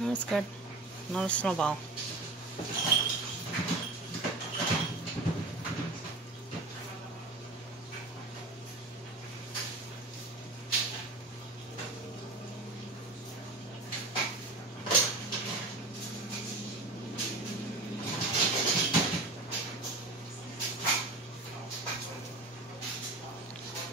That's good. Not a snowball.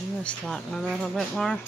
I'm gonna flatten a little bit more.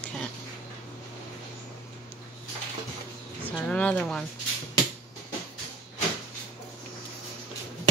Okay. Start another one.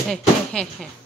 Hey, hey, hey, hey.